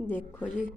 ਦੇਖੋ ਜੀ,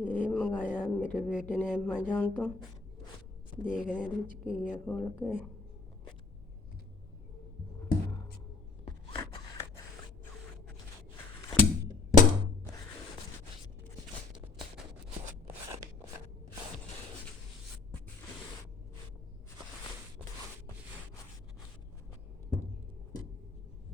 ਇਹ ਮੰਗਾਇਆ ਮੇਰੇ ਬੇਟੇ ਨੇ ਐਮਾਜ਼ੋਨ ਤੋਂ। ਦੇਖਦੇ ਹਾਂ ਇਹਦੇ ਵਿੱਚ ਕੀ ਹੈ ਖੋਲ ਕੇ।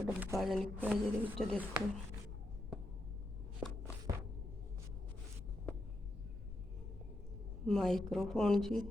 ਇੱਕ ਡੱਬਾ ਜਿਹਾ ਨਿਕਲਿਆ ਜਿਹਦੇ ਵਿੱਚ ਦੇਖੋ। ਮਾਈਕ੍ਰੋਫੋਨ ਜੀ।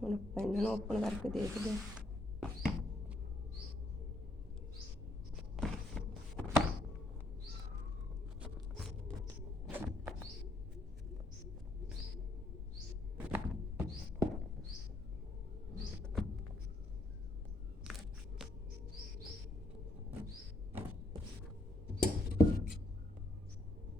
ਹੁਣ ਆਪਾਂ ਇਹਨਾਂ ਨੂੰ ਓਪਨ ਕਰਕੇ ਦੇਖਦੇ ਹਾਂ।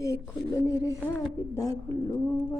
ਇਹ ਖੁੱਲ ਨਹੀਂ ਰਿਹਾ ਕਿੱਦਾਂ ਖੁੱਲੂਗਾ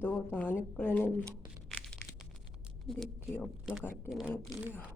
ਦੋ ਤਾਂ ਨਿਕਲੇ ਨੇ ਜੀ। ਦੇਖੀ ਓਪਨ ਕਰਕੇ ਇਹਨਾਂ ਨੂੰ ਕੀ ਆ।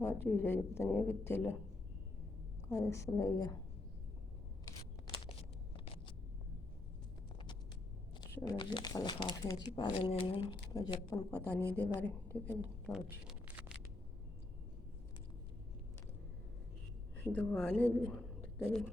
ਆ ਚੀਜ਼ ਹੈ ਪਤਾ ਨਹੀਂ ਕਿੱਥੇ ਲੈ ਕਾਹਦੇ ਸਲਾਈ ਆ। ਚਲੋ ਜੀ ਆਪਾਂ ਲਿਫਾਫਿਆਂ 'ਚ ਪਾ ਦਿੰਦੇ ਇਹਨਾਂ ਨੂੰ। ਅਜੇ ਆਪਾਂ ਨੂੰ ਪਤਾ ਨਹੀਂ ਇਹਦੇ ਬਾਰੇ, ਠੀਕ ਹੈ ਜੀ? ਲਓ ਜੀ। ਦਵਾ ਨੇ ਜੀ ਠੀਕ ਹੈ ਜੀ।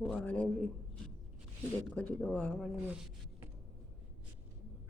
ਦਵਾ ਨੇ ਜੀ ਦੇਖੋ ਜੀ, ਦਵਾ ਵਾਲੇ ਨੇ।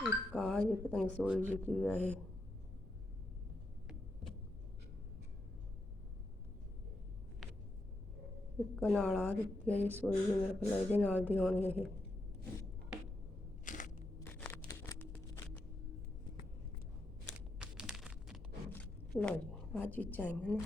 ਇੱਕ ਆ ਜੀ, ਪਤਾ ਨਹੀਂ ਸੋਈ ਜੀ ਕੀ ਆ ਇਹ। ਇੱਕ ਨਾਲ ਆ ਦਿੱਤੀ ਹੈ ਜੀ, ਸੂਈ ਜੀ ਮੇਰੇ ਕੋਲ, ਇਹਦੇ ਨਾਲ ਦੀ ਹੋਣੀ ਇਹ। ਲਓ ਜੀ ਆ ਚੀਜ਼ਾਂ ਆਈਆਂ ਨੇ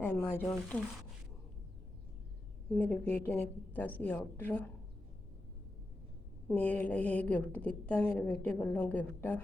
ਐਮਾਜ਼ੋਨ ਤੋਂ। ਮੇਰੇ ਬੇਟੇ ਨੇ ਕੀਤਾ ਸੀ ਆਰਡਰ ਮੇਰੇ ਲਈ ਇਹ ਗਿਫਟ ਦਿੱਤਾ, ਮੇਰੇ ਬੇਟੇ ਵੱਲੋਂ ਗਿਫਟ ਆ।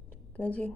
ਠੀਕ ਹੈ ਜੀ।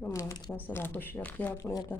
ਪਰਮਾਤਮਾ ਸਦਾ ਖੁਸ਼ ਰੱਖੇ ਆਪਣੀਆਂ ਤਾਂ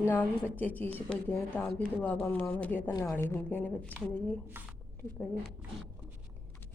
ਨਾ ਵੀ ਬੱਚੇ ਚੀਜ਼ ਕੋਈ ਦੇਣ ਤਾਂ ਵੀ ਦੁਆਵਾਂ ਮਾਵਾਂ ਦੀਆਂ ਤਾਂ ਨਾਲ ਹੀ ਹੁੰਦੀਆਂ ਨੇ ਬੱਚਿਆਂ ਦੇ ਜੀ। ਠੀਕ ਹੈ ਜੀ।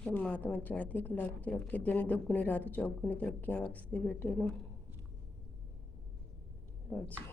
ਪਰਮਾਤਮਾ ਚੜ੍ਹਦੀ ਕਲਾ ਵਿੱਚ ਰੱਖੇ, ਦਿਨ ਦੁੱਗਣੀ, ਰਾਤ ਚੌਗੁਣੀ ਤਰੱਕੀਆਂ ਬਖਸ਼ਦੇ ਬੇਟੇ ਨੂੰ। ਲਓ ਜੀ।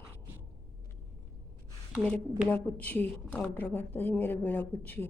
ਮੇਰੇ ਬਿਨਾ ਪੁੱਛੀ ਆਰਡਰ ਕਰਤਾ ਜੀ, ਮੇਰੇ ਬਿਨਾ ਪੁੱਛੀ।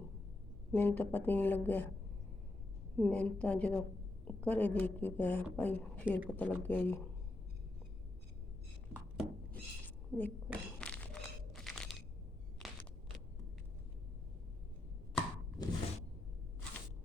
ਮੈਨੂੰ ਤਾਂ ਪਤਾ ਹੀ ਨਹੀਂ ਲੱਗਿਆ। ਮੈਨੂੰ ਤਾਂ ਜਦੋਂ ਘਰੇ ਦੇ ਕੇ ਗਿਆ ਭਾਈ ਫਿਰ ਪਤਾ ਲੱਗਿਆ ਜੀ। ਦੇਖੋ।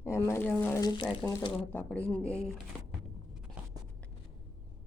ਐਮਾਜ਼ੋਨ ਵਾਲੇ ਦੀ ਪੈਕਿੰਗ ਤਾਂ ਬਹੁਤ ਤਕੜੀ ਹੁੰਦੀ ਹੈ ਜੀ।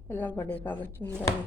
ਪਹਿਲਾਂ ਵੱਡੇ ਕਵਰ ਚ ਹੁੰਦਾ ਜੀ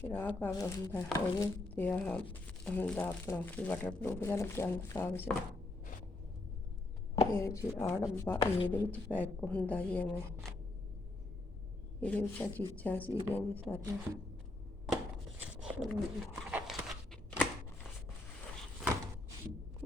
ਫਿਰ ਆਹ ਕਵਰ ਹੁੰਦਾ ਇਹਦੇ ਤੇ ਆਹ ਹੁੰਦਾ ਆਪਣਾ ਵਾਟਰਪ੍ਰੂਫ ਦਾ ਲੱਗਿਆ ਹੁੰਦਾ ਕਾਗਜ਼ ਫਿਰ ਜੀ ਆਹ ਡੱਬਾ ਇਹਦੇ ਵਿੱਚ ਪੈਕ ਹੁੰਦਾ ਜੀ ਐਵੇਂ। ਇਹਦੇ ਵਿੱਚ ਚੀਜ਼ਾਂ ਸੀਗੀਆਂ ਜੀ ਸਾਰੀਆਂ।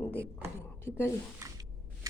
ਦੇਖੋ ਜੀ, ਠੀਕ ਹੈ ਜੀ?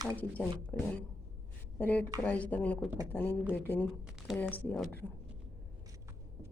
ਆਹ ਚੀਜ਼ਾਂ ਨਿਕਲੀਆਂ ਰੇਟ ਪ੍ਰਾਈਸ ਦਾ ਮੈਨੂੰ ਕੋਈ ਪਤਾ ਨਹੀਂ ਜੀ ਬੇਟੇ ਨੇ ਕਰਿਆ ਸੀ ਆਰਡਰ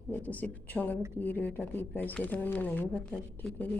ਜੇ ਤੁਸੀਂ ਪੁੱਛੋਗੇ ਵੀ ਕੀ ਰੇਟ ਆ ਕੀ ਪ੍ਰਾਈਸ ਇਹਦਾ ਮੈਨੂੰ ਨਹੀਂ ਪਤਾ ਜੀ ਠੀਕ ਹੈ ਜੀ?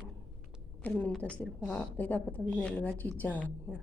ਪਰ ਮੈਨੂੰ ਤਾਂ ਸਿਰਫ ਆਹ ਇਹਦਾ ਪਤਾ ਵੀ ਮੇਰੇ ਲਗਾ ਚੀਜ਼ਾਂ ਆ ਗਈਆਂ।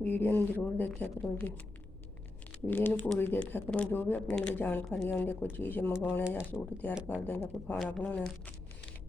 ਵੀਡੀਓ ਨੂੰ ਜ਼ਰੂਰ ਦੇਖਿਆ ਕਰੋ ਜੀ। ਵੀਡੀਓ ਨੂੰ ਪੂਰੀ ਦੇਖਿਆ ਕਰੋ, ਜੋ ਵੀ ਆਪਣੇ ਲਈ ਜਾਣਕਾਰੀ ਆਉਂਦੀ ਕੋਈ ਚੀਜ਼ ਮੰਗਾਉਣਾ ਜਾਂ ਸੂਟ ਤਿਆਰ ਕਰਦੇ ਜਾਂ ਕੋਈ ਖਾਣਾ ਬਣਾਉਣਾ,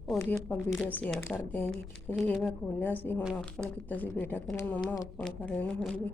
ਉਹਦੀ ਆਪਾਂ ਵੀਡੀਓ ਸ਼ੇਅਰ ਕਰਦੇ ਹਾਂ ਜੀ ਠੀਕ ਹੈ ਜੀ। ਇਹ ਮੈਂ ਖੋਲਿਆ ਸੀ, ਹੁਣ ਓਪਨ ਕੀਤਾ ਸੀ ਬੇਟਾ, ਕਹਿੰਦਾ ਮੰਮਾ ਓਪਨ ਕਰ ਰਹੇ ਇਹਨੂੰ ਹੁਣ ਵੀ।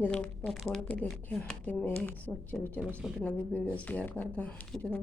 ਜਦੋਂ ਆਪਾਂ ਖੋਲ੍ਹ ਕੇ ਦੇਖਿਆ ਤੇ ਮੈਂ ਸੋਚਿਆ ਵੀ ਚਲੋ ਤੁਹਾਡੇ ਨਾਲ ਵੀ ਵੀਡੀਓ ਸ਼ੇਅਰ ਕਰਦਾ ਜਦੋਂ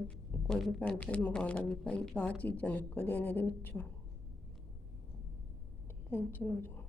ਕੋਈ ਵੀ ਭੈਣ ਭਾਈ ਮੰਗਾਉਂਦਾ ਵੀ ਭਾਈ ਆਹ ਚੀਜ਼ਾਂ ਨਿਕਲਦੀਆਂ ਨੇ ਇਹਦੇ ਵਿੱਚੋਂ। ਠੀਕ ਹੈ ਚਲੋ ਜੀ।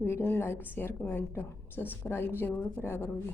ਵੀਡੀਓ ਨੂੰ ਲਾਈਕ ਸ਼ੇਅਰ ਕਮੈਂਟ ਸਬਸਕ੍ਰਾਈਬ ਜ਼ਰੂਰ ਕਰਿਆ ਕਰੋ ਜੀ।